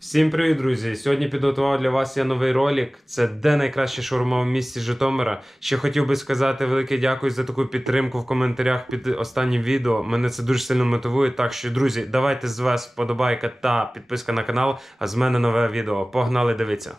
Всім привіт, друзі! Сьогодні підготував для вас я новий ролик. Це де найкраща шаурма в місті Житомира. Ще хотів би сказати велике дякую за таку підтримку в коментарях під останнім відео. Мене це дуже сильно мотивує. Так що, друзі, давайте з вас вподобайка та підписка на канал, а з мене нове відео. Погнали дивитися.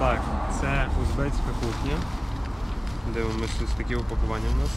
Так, це узбецька кухня. Дивимося ось такі упакування у нас.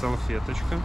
Салфеточка.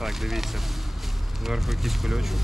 Так, дивіться. Зверху якийсь кульочок.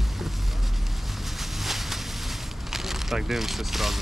Так, дивимося зразу.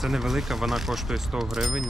Це невелика, вона коштує 100 гривень.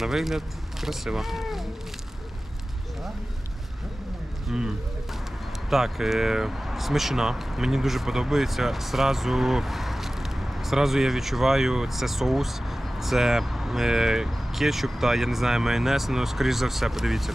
На вигляд красиво. М. Так, е, смачна. Мені дуже подобається. Сразу, сразу я відчуваю це соус, це е, кетчуп та я не знаю майонез, ну скоріш за все, подивіться.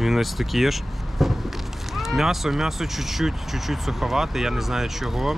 Він ось такий ж. М'ясо, м'ясо чуть-чуть, чуть-чуть суховате, я не знаю чого.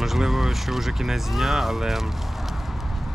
Можливо, що вже кінець дня, але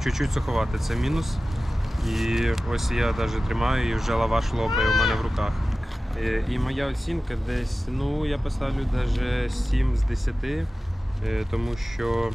чуть-чуть суховате це мінус. І ось я навіть тримаю і вже лаваш лопає у мене в руках. Е, І моя оцінка десь, ну я поставлю навіть 7 з 10, е, тому що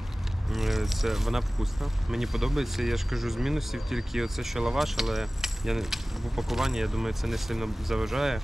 це, вона вкусна. Мені подобається. Я ж кажу, з мінусів тільки оце що лаваш, але я в упакуванні, я думаю, це не сильно заважає.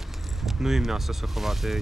Ну і м'ясо суховате.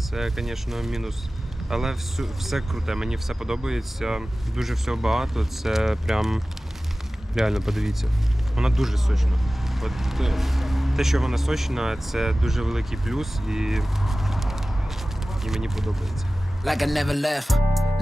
Це, звісно, мінус. Але все, все круте, мені все подобається. Дуже всього багато. Це прям реально подивіться. Вона дуже сочна. От, те, що вона сочна, це дуже великий плюс і, і мені подобається. Like I never left.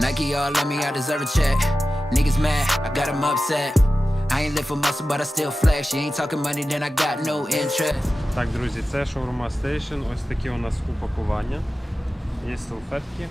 Nike all on me, I deserve a check. Niggas mad, I got them upset. I ain't live for muscle, but I still flex. You ain't talking money, then I got no interest. Так, друзі, це шаурма стейшн. Ось такі у нас упакування. Є салфетки.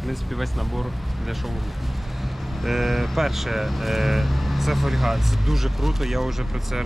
В принципі, весь набор для шаурми. Е, перше, е, це фольга. Це дуже круто. Я вже про це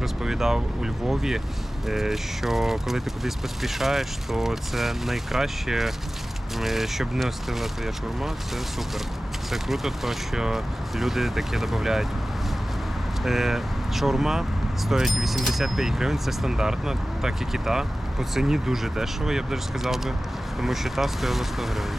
розповідав у Львові. е, що коли ти кудись поспішаєш, то це найкраще, щоб не остила твоя шаурма. Це супер. Це круто, то що люди таке додають. Шаурма стоїть 85 гривень, це стандартно, так як і та. По ціні дуже дешево, я б навіть сказав би, тому що та стоїла 100 гривень.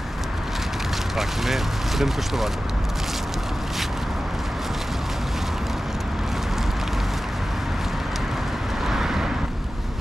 Так, ми будемо куштувати.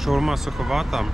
Шаурма суховата.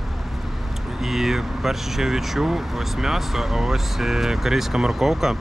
І перше, що я відчув, ось м'ясо, а ось е, корейська морковка.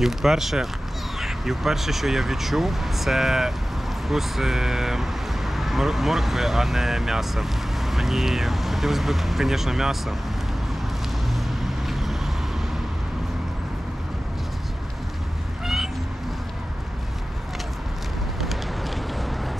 І вперше, і вперше, що я відчув, це вкус е, моркви, а не м'яса. Мені хотілося б, звісно, м'ясо.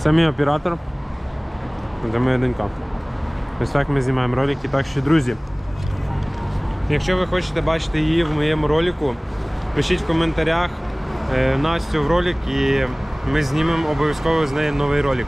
Це мій оператор. Це моя донька. Ось так ми знімаємо ролики. Так що, друзі, Якщо ви хочете бачити її в моєму ролику, пишіть в коментарях е, Настю в ролик і ми знімемо обов'язково з неї новий ролик.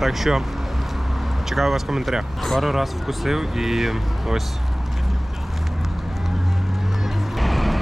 Так що чекаю вас в коментарях. Пару раз вкусив і ось.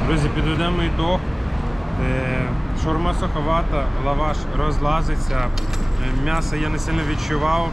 Друзі, підведемо ітог. Е, Шаурма суховата, лаваш розлазиться. Е, М'ясо я не сильно відчував,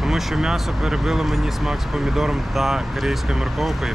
тому що м'ясо перебило мені смак з помідором та корейською морковкою.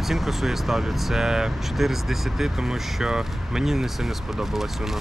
Оцінку свою ставлю це 4 з 10, тому що мені не сильно сподобалась вона.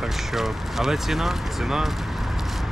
Так що, але ціна, ціна.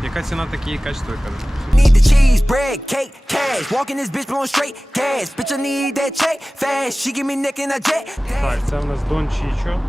Яка ціна, такі і качество, я кажу. Need the cheese, bread, cake, cash. Walking this bitch blowing straight gas. Bitch, I need that check fast. She give me neck and I jet. Так, це в нас Дон Чічо.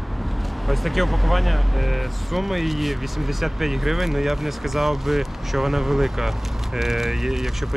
Ось таке упакування. Е, Сума її 85 гривень, але я б не сказав би, що вона велика, е, якщо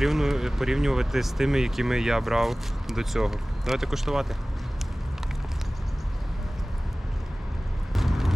порівнювати з тими, якими я брав до цього. Давайте куштувати.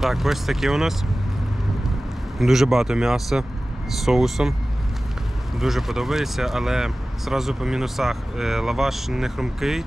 Так, ось такі у нас. Дуже багато м'яса з соусом. Дуже подобається, але зразу по мінусах. Е, Лаваш не хрумкий,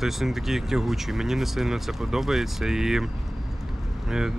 тобто він такий тягучий. Мені не сильно це подобається і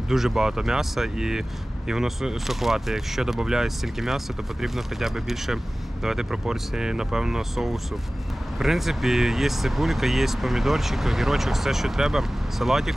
дуже багато м'яса і, і воно су- суховате. Якщо додають стільки м'яса, то потрібно хоча б більше давати пропорції, напевно, соусу. В принципі, є цибулька, є помідорчик, огірочок, все, що треба, салатик.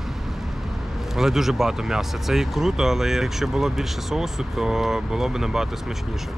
Але дуже багато м'яса. Це і круто, але якщо було більше соусу, то було б набагато смачніше.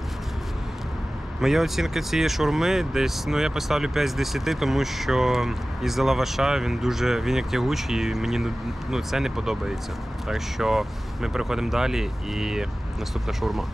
Моя оцінка цієї шаурми десь, ну я поставлю 5 з 10, тому що із-за лаваша він дуже він як тягучий, і мені ну, ну, це не подобається. Так що ми переходимо далі і наступна шаурма.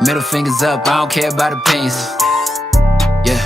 Middle fingers up, I don't care about opinions. Yeah,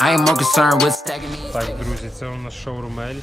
I ain't more concerned with stacking. Так, друзі, це у нас шаурмель.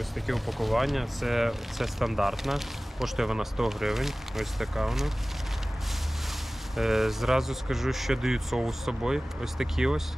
Ось таке упакування. Це, це стандартна. Коштує вона 100 гривень. Ось така вона. Е, зразу скажу, що дають соус з собою. Ось такі ось.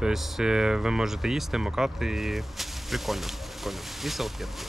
Тобто е, ви можете їсти, макати і прикольно. прикольно. І салфетки.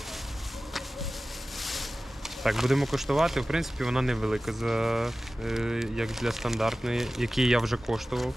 Так, будемо коштувати. В принципі, вона невелика за, е, як для стандартної, який я вже коштував.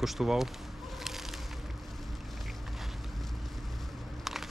Коштував.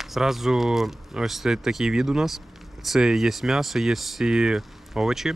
Зразу ось такий від у нас. Це є м'ясо, є і овочі.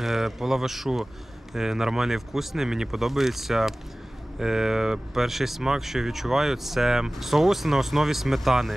Е, По лавашу е, нормальний вкусний, мені подобається. Е, Перший смак, що я відчуваю, це соус на основі сметани.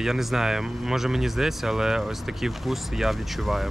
Я не знаю, може мені здається, але ось такий вкус я відчуваю.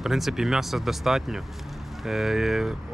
В принципі, м'яса достатньо.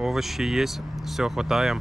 Овочі є, все вистачає.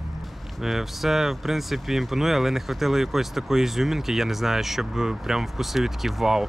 Все, в принципі, імпонує, але не хватило якоїсь такої зюмінки, я не знаю, щоб прям вкусив такий вау.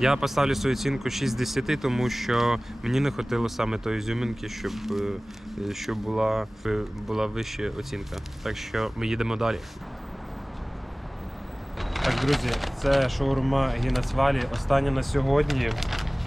Я поставлю свою оцінку 6 10, тому що мені не хватило саме тої зюмінки, щоб, е, щоб була, е, була вища оцінка. Так що ми їдемо далі. Так, друзі, це шаурма Гінацвалі. Остання на сьогодні.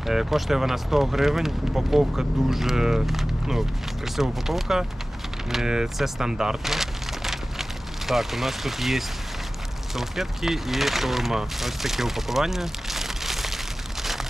Е, Коштує вона 100 гривень. Упаковка дуже ну, красива упаковка. Це стандартно. Так, у нас тут є салфетки і шаурма. Ось таке упакування.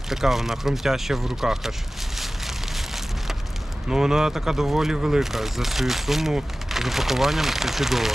Така вона хрумтяща в руках аж. Ну вона така доволі велика. За свою суму з упакуванням це чудово.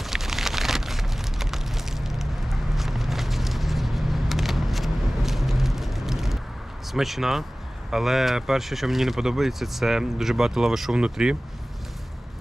Смачна, але перше, що мені не подобається, це дуже багато лавашу внутрі.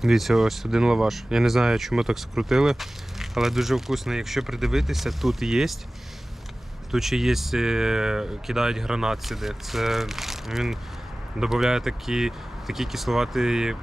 Дивіться, ось один лаваш. Я не знаю, чому так скрутили, але дуже вкусно. Якщо придивитися, тут є. Ще є, е, кидають гранат сюди. Це він додає такі, такі кисловаті,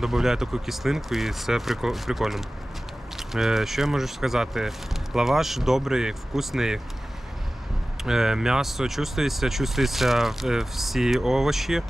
додає таку кислинку і це прикольно. Е, Що я можу сказати? Лаваш добрий, вкусний. Е, М'ясо чувствується, чувствуються всі овочі.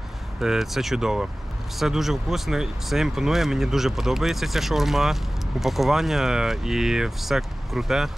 Це чудово. Все дуже вкусно, все імпонує. Мені дуже подобається ця шаурма, упакування і все круте.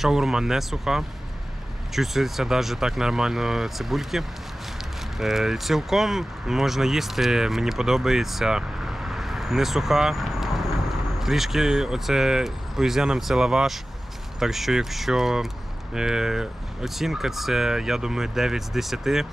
Шаурма не суха. Чувствується навіть так нормально цибульки. Е, Цілком можна їсти, мені подобається. Не суха. Трішки оце по ізянам це лаваш. Так що якщо е, оцінка це, я думаю, 9 з 10,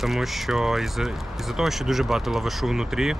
тому що із-за із того, що дуже багато лавашу внутрі,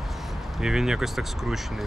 і він якось так скручений.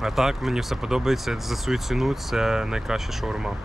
А так мені все подобається. За свою ціну це найкраща шаурма.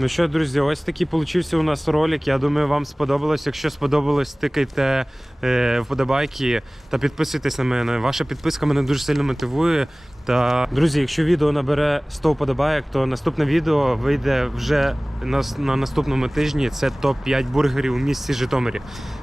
Ну що, друзі, ось такий получився у нас ролик. Я думаю, вам сподобалось. Якщо сподобалось, тикайте е, вподобайки та підписуйтесь на мене. Ваша підписка мене дуже сильно мотивує. Та друзі, якщо відео набере 100 вподобайок, то наступне відео вийде вже на, на наступному тижні. Це топ 5 бургерів у місті Житомирі.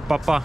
Па-па!